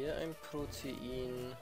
hier ein Protein.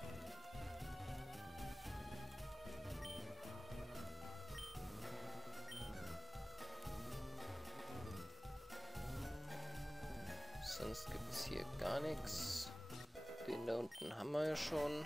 Sonst gibt es hier gar nichts. Den da unten haben wir ja schon.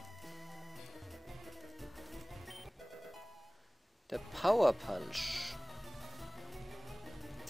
Der Power Punch.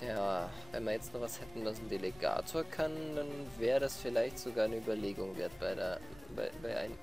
Der, wenn wir jetzt noch was hätten, was ein Delegator kann, dann wäre das vielleicht sogar eine Überlegung wert bei der bei, bei, ein,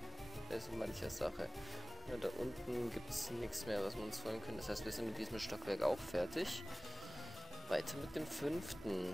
bei so mancher Sache. Ja, da unten gibt es nichts mehr, was wir uns freuen können. Das heißt, wir sind mit diesem Stockwerk auch fertig. Weiter mit dem fünften.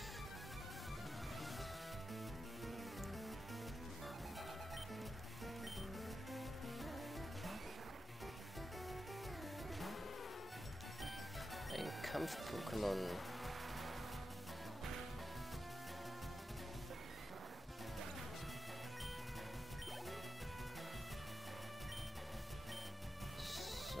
So.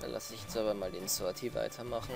Dann lasse ich jetzt aber mal den Sorti weitermachen.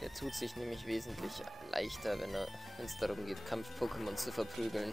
Der tut sich nämlich wesentlich leichter, wenn es darum geht, Kampf-Pokémon zu verprügeln.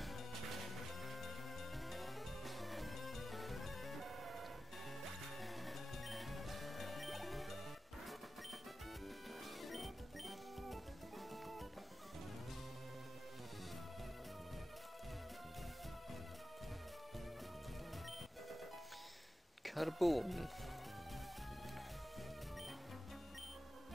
Carbon.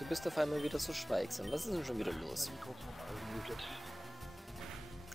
Du bist auf einmal wieder so schweigsam. Was ist denn schon wieder los?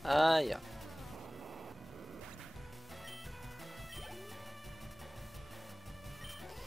Ah ja.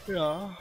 Ja.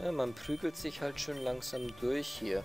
Ja, man prügelt sich halt schön langsam durch hier.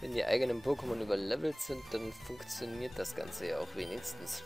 Wenn die eigenen Pokémon überlevelt sind, dann funktioniert das Ganze ja auch wenigstens.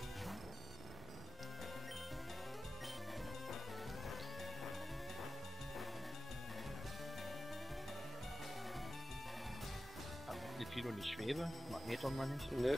Philo nicht Schwebe? Magneton mal nicht? Nö.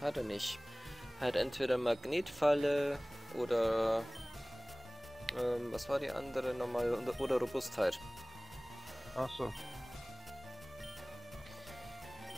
Hat er nicht. Hat entweder Magnetfalle oder ähm, was war die andere nochmal? Oder Robustheit. Ach so.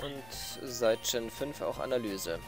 Und seit Gen 5 auch Analyse.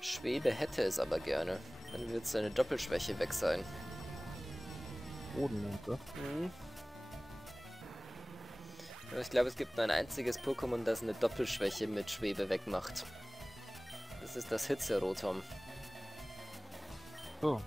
Schwebe hätte es aber gerne. Dann wird seine Doppelschwäche weg sein. Bodenlenker. Mhm. Ich glaube, es gibt nur ein einziges Pokémon, das eine Doppelschwäche mit Schwebe wegmacht. Das ist das Hitze-Rotom. Oh.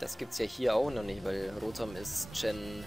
Das gibt's ja hier auch noch nicht, weil Rotom ist Gen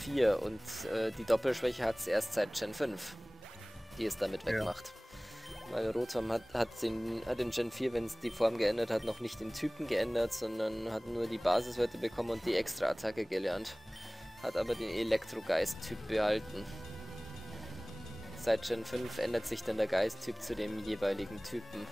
4 und äh, die Doppelschwäche hat es erst seit Gen 5, die es damit wegmacht. Ja. Weil Rotom hat, hat, den, hat in Gen 4, wenn es die Form geändert hat, noch nicht den Typen geändert, sondern hat nur die Basiswerte bekommen und die Extra-Attacke gelernt. Hat aber den Elektrogeist-Typ behalten. Seit Gen 5 ändert sich dann der Geist-Typ zu dem jeweiligen Typen.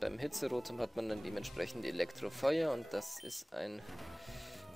beim Hitzerotum hat man dann dementsprechend Elektrofeuer und das ist ein,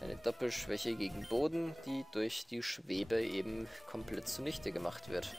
eine Doppelschwäche gegen Boden, die durch die Schwebe eben komplett zunichte gemacht wird.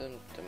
Dum, dum.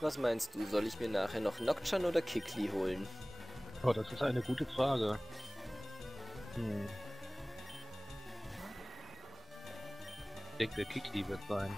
Was meinst du, soll ich mir nachher noch Nocturne oder Kikli holen? Oh, das ist eine gute Frage. Hm. Denke, Kikli wird sein.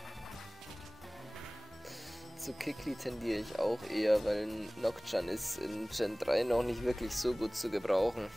Zu Kikli tendiere ich auch eher, weil Nocturne ist in Gen 3 noch nicht wirklich so gut zu gebrauchen.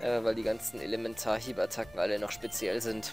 Äh, weil die ganzen Elementarhieb-Attacken alle noch speziell sind.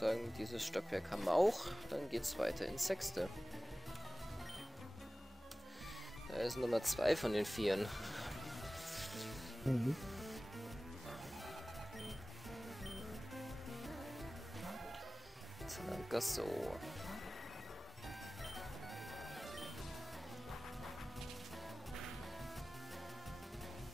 Würde sagen, dieses Stockwerk haben wir auch. Dann geht es weiter ins sechste. Da ist Nummer zwei von den Vieren. Mhm. Gasso.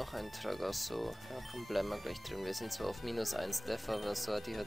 Noch ein Tragasso. Ja komm, bleiben wir gleich drin. Wir sind zwar auf minus 1 Def, aber Sorti hat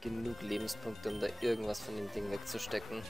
genug Lebenspunkte, um da irgendwas von dem Ding wegzustecken.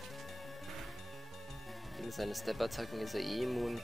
Gegen seine Step-Attacken ist er eh immun.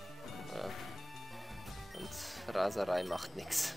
Ja. Und Raserei macht nichts.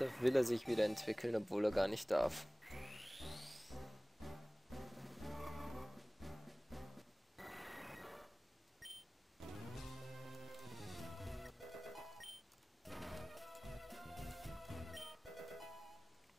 Da will er sich wieder entwickeln, obwohl er gar nicht darf.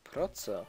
Protzer.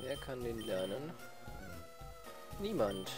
Wer kann den lernen? Niemand.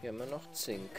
Hier haben wir noch Zink.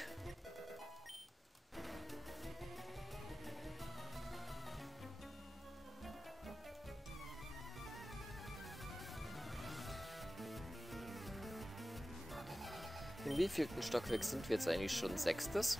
In wievielten Stockwerk sind wir jetzt eigentlich schon? Sechstes?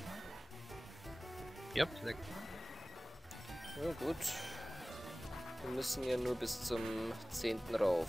Ja, sechs. Ja gut. Wir müssen ja nur bis zum zehnten rauf.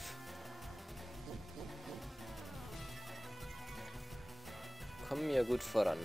Kommen ja gut voran.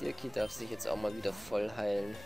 Dirki darf sich jetzt auch mal wieder voll heilen.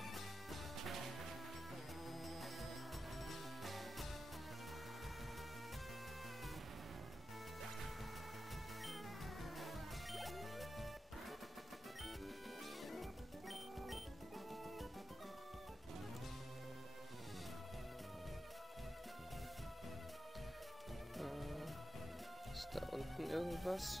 Unten irgendwas?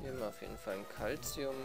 Hier haben wir auf jeden Fall ein Calcium.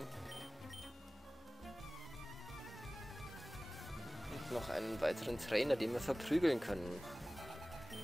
Und noch einen weiteren Trainer, den wir verprügeln können.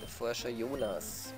Der Forscher Jonas.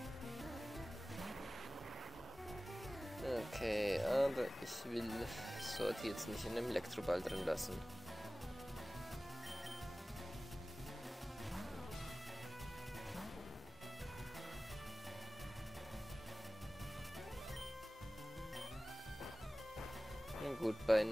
Okay, aber ich will sollte jetzt nicht in einem Elektroball drin lassen.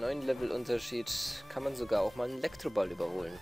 Gut, bei 9 Level Unterschied kann man sogar auch mal einen Elektroball überholen.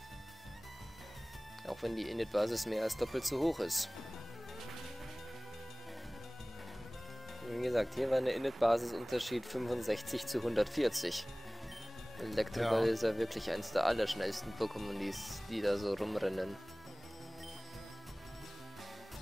auch wenn die Init-Basis mehr als doppelt so hoch ist. Wie gesagt, hier war eine Init-Basisunterschied 65 zu 140. Electroball ja. ist ja wirklich eins der allerschnellsten Pokémon, die da so rumrennen.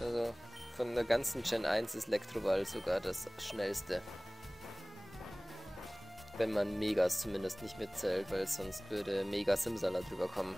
Also von der ganzen Gen 1 ist Electroball sogar das schnellste. Wenn man Megas zumindest nicht mitzählt, weil sonst würde Mega Simsala drüber kommen.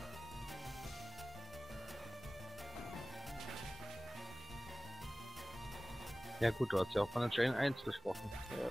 Ja gut, du hast ja auch von der Gen 1 gesprochen. Ja.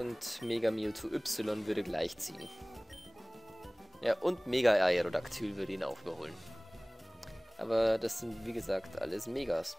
Und Mega Mewtwo Y würde gleichziehen. Ja, und Mega Aerodactyl würde ihn auch überholen. Aber das sind, wie gesagt, alles Megas.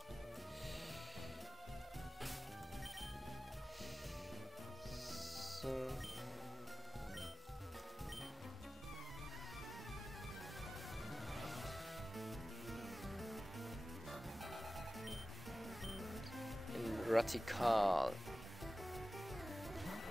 Radikal.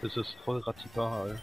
Das ist voll radikal.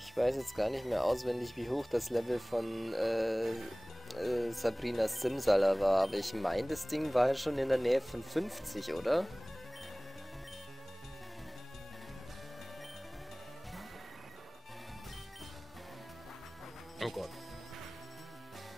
Ich weiß jetzt gar nicht mehr auswendig, wie hoch das Level von äh, äh, Sabrina Simsala war, aber ich meine, das Ding war ja schon in der Nähe von 50, oder? Oh Gott.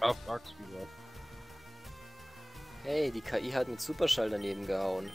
Ah, frag's wieder. Hey, die KI hat mit Superschall daneben gehauen.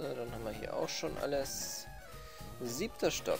So, dann haben wir hier auch schon alles. Siebter Stock.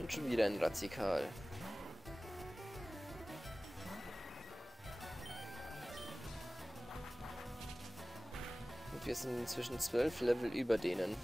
Und schon wieder ein Radikal. Und wir sind inzwischen zwölf Level über denen.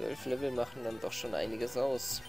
Zwölf Level machen dann doch schon einiges aus.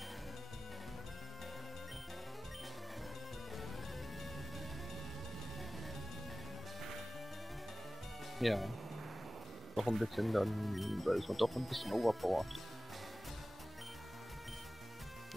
Ja. Noch ein bisschen, dann da ist man doch ein bisschen overpowered.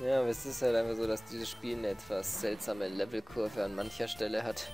Ja, aber es ist halt einfach so, dass dieses Spiel eine etwas seltsame Levelkurve an mancher Stelle hat.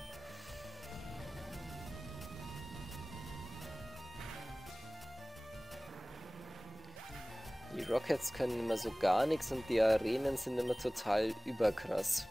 Die Rockets können immer so gar nichts und die Arenen sind immer total überkrass.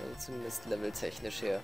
Also zumindest leveltechnisch her.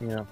Ja.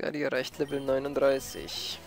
Skadi erreicht Level 39.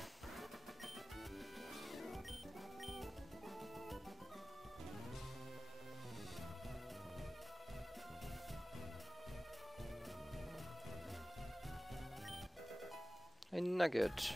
Ein Nugget.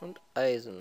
Und Eisen.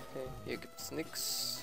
Okay, hier gibt's nichts.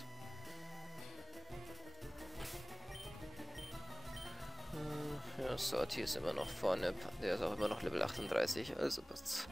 Ja. Ja, Sorti ist immer noch vorne. Der ist auch immer noch Level 38. Also passt's.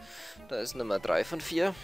Da ist Nummer 3 von 4.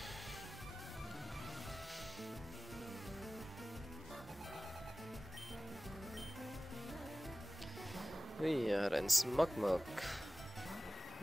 Ui, er hat einen Smogmog.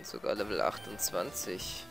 Sogar Level 28.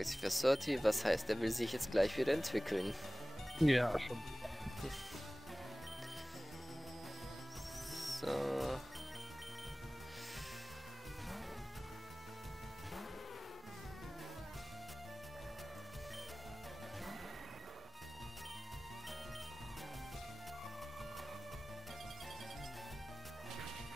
Level 39 für Sorti. Was heißt, er will sich jetzt gleich wieder entwickeln. Ja, schon. So.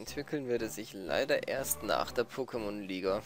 Entwickeln würde sich leider erst nach der Pokémon-Liga.